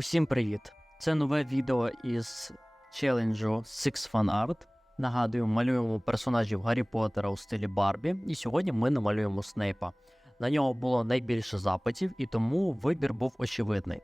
Усім привіт! Це нове відео із челенджу Six Fan Art. Нагадую, малюємо персонажів Гаррі Поттера у стилі Барбі, і сьогодні ми намалюємо Снейпа. На нього було найбільше запитів, і тому вибір був очевидний.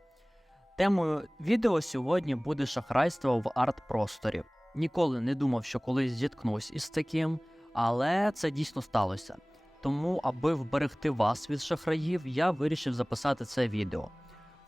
Темою відео сьогодні буде шахрайство в арт-просторі. Ніколи не думав, що колись зіткнусь із таким, але це дійсно сталося. Тому, аби вберегти вас від шахраїв, я вирішив записати це відео.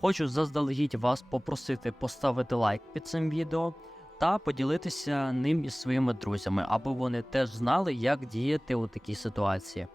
Хочу заздалегідь вас попросити поставити лайк під цим відео та поділитися ним із своїми друзями, аби вони теж знали, як діяти у такій ситуації.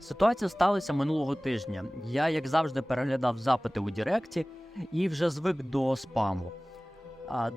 Ситуація сталася минулого тижня. Я, як завжди, переглядав запити у Директі і вже звик до спаму.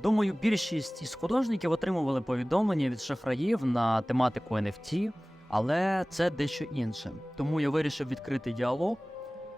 Думаю, більшість із художників отримували повідомлення від шахраїв на тематику NFT, але це дещо інше. Тому я вирішив відкрити діалог.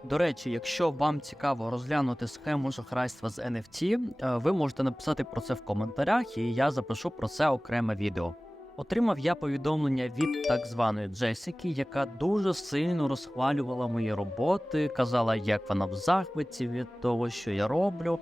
До речі, якщо вам цікаво розглянути схему шахрайства з NFT, е, ви можете написати про це в коментарях, і я запишу про це окреме відео. Отримав я повідомлення від так званої Джесіки, яка дуже сильно розхвалювала мої роботи, казала, як вона в захваті від того, що я роблю,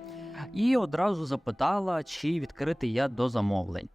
і одразу запитала, чи відкритий я до замовлень.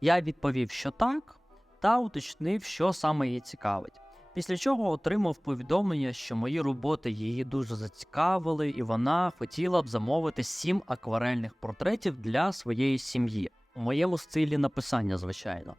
Я відповів, що так, та уточнив, що саме її цікавить. Після чого отримав повідомлення, що мої роботи її дуже зацікавили, і вона хотіла б замовити сім акварельних портретів для своєї сім'ї у моєму стилі написання, звичайно.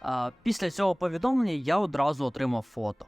А, Після цього повідомлення я одразу отримав фото.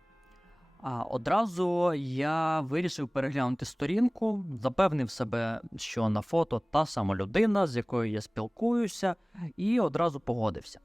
А одразу я вирішив переглянути сторінку, запевнив себе, що на фото та сама людина, з якою я спілкуюся, і одразу погодився.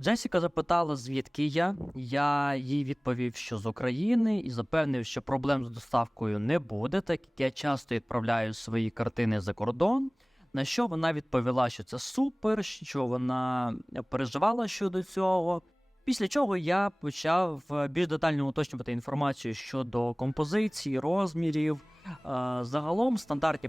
Джесіка запитала, звідки я. Я їй відповів, що з України, і запевнив, що проблем з доставкою не буде, так як я часто відправляю свої картини за кордон. На що вона відповіла, що це супер, що вона переживала щодо цього. Після чого я почав е, більш детально уточнювати інформацію щодо композиції, розмірів, е, загалом стандартні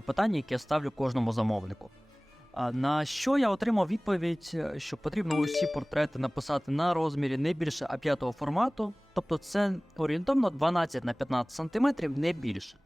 питання, які я ставлю кожному замовнику. На що я отримав відповідь, е, що потрібно усі портрети написати на розмірі не більше А5 формату, тобто це орієнтовно 12 на 15 см, не більше.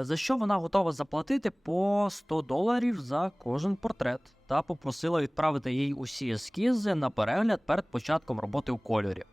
За що вона готова заплатити по 100 доларів за кожен портрет, та попросила відправити їй усі ескізи на перегляд перед початком роботи у кольорі.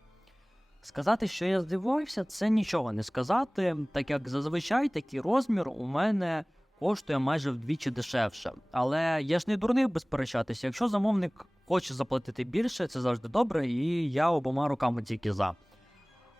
Сказати, що я здивувався, це нічого не сказати, так як зазвичай такий розмір у мене коштує майже вдвічі дешевше. Але я ж не дурний би сперечатися. Якщо замовник хоче заплатити більше, це завжди добре, і я обома руками тільки за.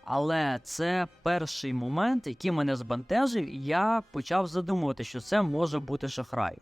Але це перший момент, який мене збентежив, і я почав задумувати, що це може бути шахрай.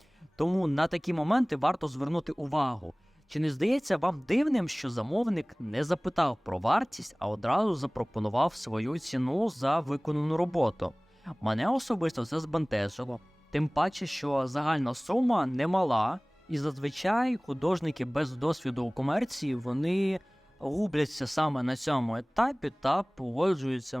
Тому на такі моменти варто звернути увагу. Чи не здається вам дивним, що замовник не запитав про вартість, а одразу запропонував свою ціну за виконану роботу? Мене особисто це збентежило. Тим паче, що загальна сума немала, і зазвичай художники без досвіду у комерції вони губляться саме на цьому етапі та погоджуються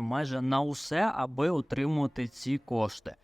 майже на усе, аби отримувати ці кошти.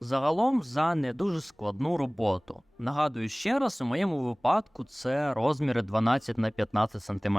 Загалом за не дуже складну роботу. Нагадую ще раз, у моєму випадку це розміри 12 на 15 см.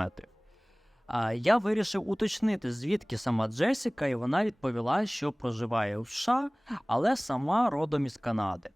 Я вирішив уточнити, звідки сама Джесіка, і вона відповіла, що проживає в США, але сама родом із Канади.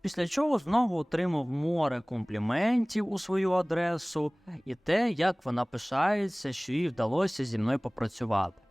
Після чого знову отримав море компліментів у свою адресу і те, як вона пишається, що їй вдалося зі мною попрацювати.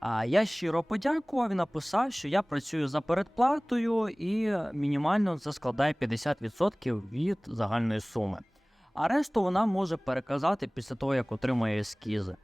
А я щиро подякував і написав, що я працюю за передплатою, і мінімально це складає 50% від загальної суми. А решту вона може переказати після того, як отримає ескізи.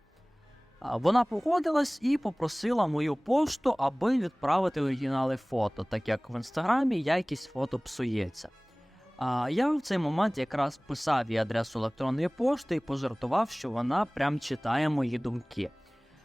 Вона погодилась і попросила мою пошту, аби відправити оригінали фото, так як в інстаграмі якість фото псується. А я в цей момент якраз писав їй адресу електронної пошти і пожартував, що вона прям читає мої думки.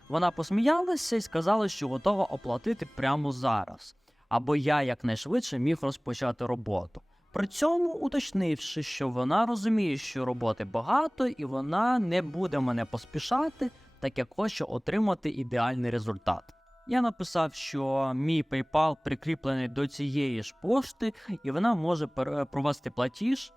Вона посміялася і сказала, що готова оплатити прямо зараз, аби я якнайшвидше міг розпочати роботу. При цьому уточнивши, що вона розуміє, що роботи багато, і вона не буде мене поспішати, так як хоче отримати ідеальний результат. Я написав, що мій PayPal прикріплений до цієї ж пошти, і вона може провести платіж.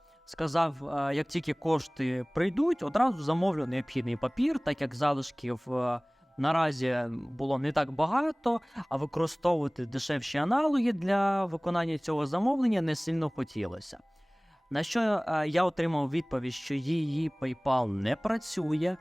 Сказав, е, як тільки кошти прийдуть, одразу замовлю необхідний папір, так як залишків е, наразі було не так багато, а використовувати дешевші аналоги для виконання цього замовлення не сильно хотілося. На що е, я отримав відповідь, що її PayPal не працює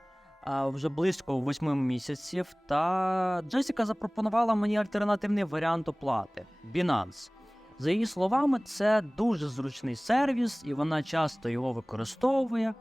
вже близько 8 місяців, та Джесіка запропонувала мені альтернативний варіант оплати Binance. За її словами, це дуже зручний сервіс, і вона часто його використовує.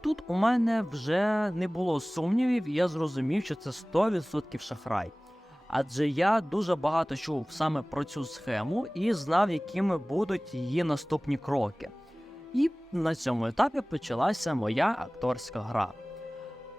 Тут у мене вже не було сумнівів, і я зрозумів, що це 100% шахрай. Адже я дуже багато чув саме про цю схему і знав, якими будуть її наступні кроки. І на цьому етапі почалася моя акторська гра.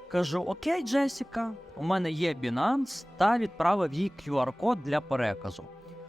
Кажу: Окей, Джесіка, у мене є Binance та відправив їй QR-код для переказу.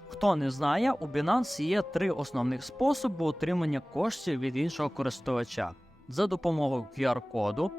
Хто не знає, у Binance є три основних способи отримання коштів від іншого користувача: за допомогою QR-коду,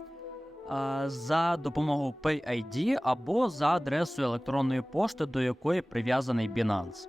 за допомогою PayID або за адресою електронної пошти, до якої прив'язаний Binance.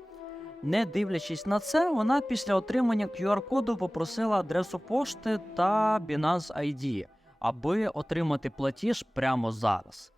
Не дивлячись на це, вона після отримання QR-коду попросила адресу пошти та Binance ID, аби отримати платіж прямо зараз.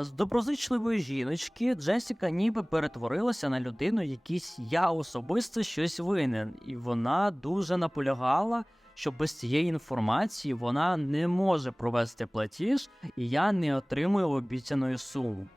З доброзичливої жіночки Джесіка ніби перетворилася на людину, якійсь я особисто щось винен, і вона дуже наполягала, що без цієї інформації вона не може провести платіж, і я не отримую обіцяної суми.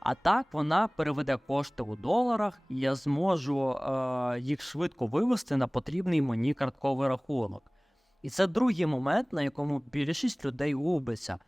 А так вона переведе кошти у доларах, і я зможу е, їх швидко вивести на потрібний мені картковий рахунок. І це другий момент, на якому більшість людей губиться.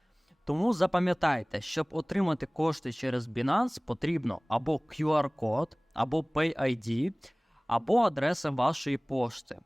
Тому запам'ятайте, щоб отримати кошти через Binance, потрібно або QR-код, або PayID, або адреса вашої пошти.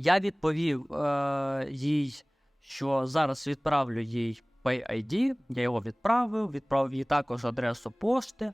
Я відповів е, їй, що зараз відправлю їй PayID, я його відправив, відправив їй також адресу пошти.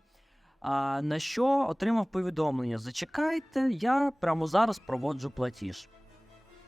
А, на що отримав повідомлення: Зачекайте, я прямо зараз проводжу платіж.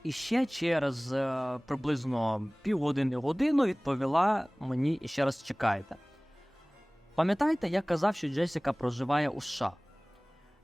І ще через е, приблизно півгодини годину відповіла мені і ще раз чекайте. Пам'ятаєте, я казав, що Джесіка проживає у США.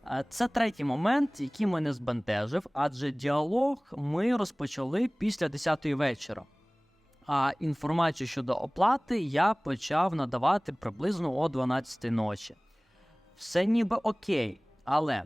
Е, Це третій момент, який мене збентежив, адже діалог ми розпочали після 10-ї вечора. А інформацію щодо оплати я почав надавати приблизно о 12 ночі. Все ніби окей, але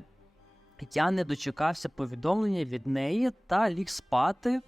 я не дочекався повідомлення від неї та ліг спати,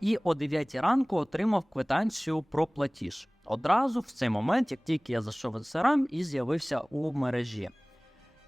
і о 9 ранку отримав квитанцію про платіж. Одразу в цей момент, як тільки я зайшов в інстаграм і з'явився у мережі.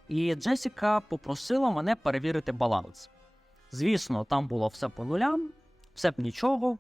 І Джесіка попросила мене перевірити баланс. Звісно, там було все по нулям, все б нічого.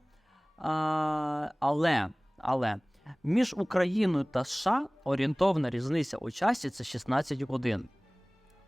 А, але, але між Україною та США орієнтовна різниця у часі це 16 годин.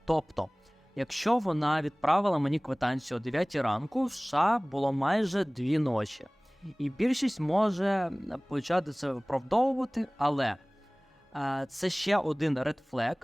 Тобто, якщо вона відправила мені квитанцію о 9 ранку, в США було майже 2 ночі. І більшість може почати це виправдовувати, але це ще один red flag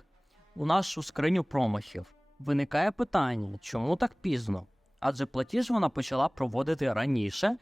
у нашу скриню промахів. Виникає питання, чому так пізно? Адже платіж вона почала проводити раніше,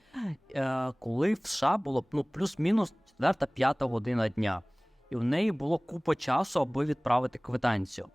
е, коли в США було ну, плюс-мінус 4-5 година дня, і в неї було купа часу, аби відправити квитанцію.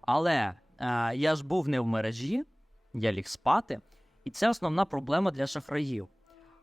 Але е, я ж був не в мережі, я ліг спати, і це основна проблема для шахраїв.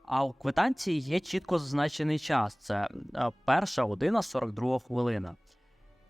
А у квитанції є чітко зазначений час: це е, перша година 42 хвилина.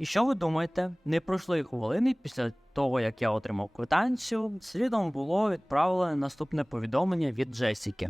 І що ви думаєте? Не пройшло й хвилини після того, як я отримав квитанцію, слідом було відправлене наступне повідомлення від Джесіки.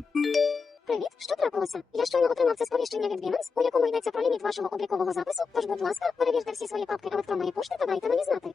Привіт, що трапилося? Я щойно отримав це сповіщення від Binance, у якому йдеться про ліміт вашого облікового запису. Тож, будь ласка, перевірте всі свої папки електронної пошти та дайте мені знати.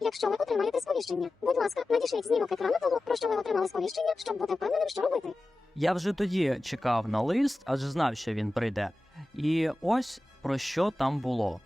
Якщо ви отримаєте сповіщення, будь ласка, надішліть знімок екрану того, про що ви отримали сповіщення, щоб бути впевненим, що робити. Я вже тоді чекав на лист, адже знав, що він прийде. І ось про що там було.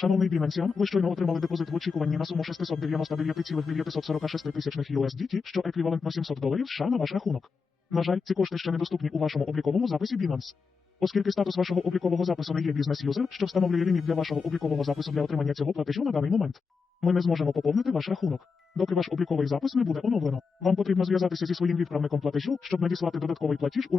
Шановний Бінансіан, ви щойно отримали депозит в очікуванні на суму 699,946 тисячних USDT, що еквівалентно 700 доларів США на ваш рахунок. На жаль, ці кошти ще недоступні у вашому обліковому записі Binance. Оскільки статус вашого облікового запису не є бізнес-юзер, що встановлює ліміт для вашого облікового запису для отримання цього платежу на даний момент. Ми не зможемо поповнити ваш рахунок. Доки ваш обліковий запис не буде оновлено. Вам потрібно зв'язатися зі своїм відправником платежу, щоб надіслати додатковий платіж у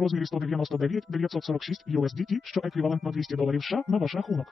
розмірі 199 946 USDT, що еквівалентно 200 доларів США на ваш рахунок.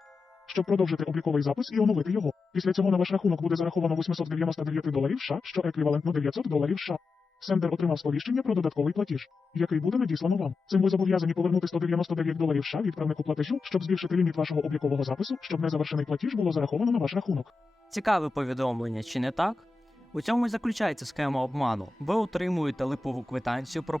Щоб продовжити обліковий запис і оновити його. Після цього на ваш рахунок буде зараховано 899 доларів США, що еквівалентно 900 доларів США. Сендер отримав сповіщення про додатковий платіж, який буде надіслано вам. Цим ви зобов'язані повернути 199 доларів США відправнику платежу, щоб збільшити ліміт вашого облікового запису, щоб незавершений платіж було зараховано на ваш рахунок. Цікаве повідомлення, чи не так? У цьому і заключається схема обману. Ви отримуєте липову квитанцію про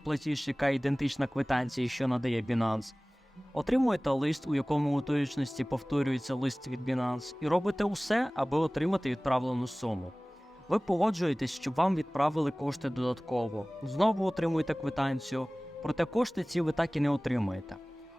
платіж, яка ідентична квитанції, що надає Binance. Отримуєте лист, у якому у точності повторюється лист від Binance, і робите усе, аби отримати відправлену суму. Ви погоджуєтесь, щоб вам відправили кошти додатково. Знову отримуєте квитанцію, проте кошти ці ви так і не отримаєте.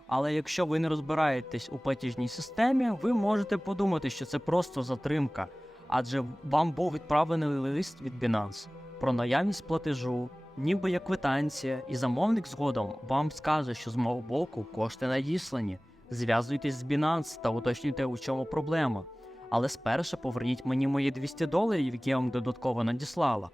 Але якщо ви не розбираєтесь у платіжній системі, ви можете подумати, що це просто затримка, адже вам був відправлений лист від Binance про наявність платежу, ніби як квитанція, і замовник згодом вам скаже, що з мого боку кошти надіслані. Зв'язуйтесь з Binance та уточнюйте, у чому проблема. Але спершу поверніть мені мої 200 доларів, які я вам додатково надіслала.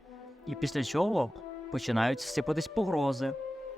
І після чого починають сипатись погрози.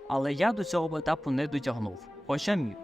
Але я до цього етапу не дотягнув, хоча міг.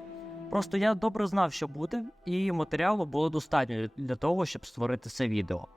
Просто я добре знав, що буде, і матеріалу було достатньо для того, щоб створити це відео.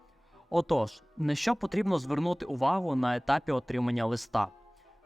Отож, на що потрібно звернути увагу на етапі отримання листа?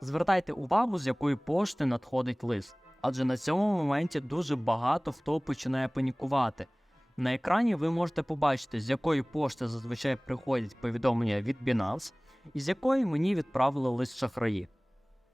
Звертайте увагу, з якої пошти надходить лист, адже на цьому моменті дуже багато хто починає панікувати. На екрані ви можете побачити, з якої пошти зазвичай приходять повідомлення від Binance, і з якої мені відправили лист шахраї.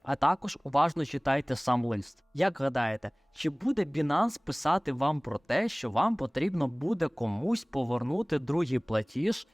А також уважно читайте сам лист. Як гадаєте, чи буде Binance писати вам про те, що вам потрібно буде комусь повернути другий платіж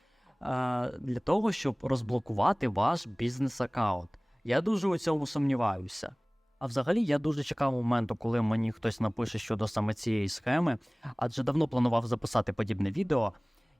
для того, щоб розблокувати ваш бізнес-аккаунт? Я дуже у цьому сумніваюся. А взагалі я дуже чекав моменту, коли мені хтось напише щодо саме цієї схеми, адже давно планував записати подібне відео.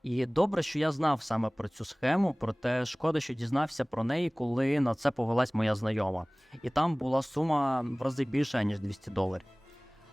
І добре, що я знав саме про цю схему, проте шкода, що дізнався про неї, коли на це повелась моя знайома. І там була сума в рази більша, ніж 200 доларів.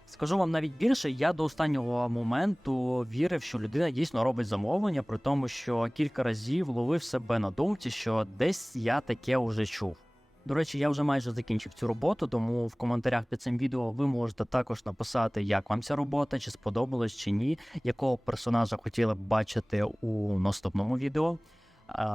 Скажу вам навіть більше, я до останнього моменту вірив, що людина дійсно робить замовлення, при тому, що кілька разів ловив себе на думці, що десь я таке вже чув. До речі, я вже майже закінчив цю роботу, тому в коментарях під цим відео ви можете також написати, як вам ця робота, чи сподобалось чи ні, якого персонажа хотіли б бачити у наступному відео.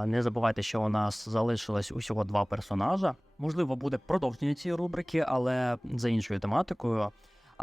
Не забувайте, що у нас залишилось усього два персонажа. Можливо, буде продовження цієї рубрики, але за іншою тематикою.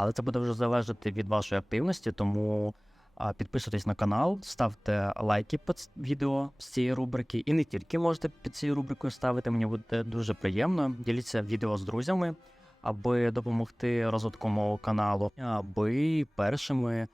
Але це буде вже залежати від вашої активності, тому підписуйтесь на канал, ставте лайки під відео з цієї рубрики, і не тільки можете під цією рубрикою ставити, мені буде дуже приємно. Діліться відео з друзями, аби допомогти розвитку мого каналу, аби першими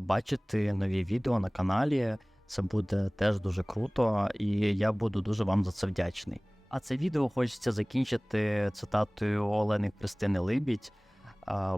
бачити нові відео на каналі. Це буде теж дуже круто, і я буду дуже вам за це вдячний. А це відео хочеться закінчити цитатою Олени Христини Либідь.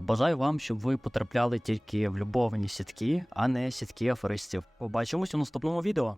Бажаю вам, щоб ви потрапляли тільки в любовні сітки, а не сітки аферистів. Побачимось у наступному відео.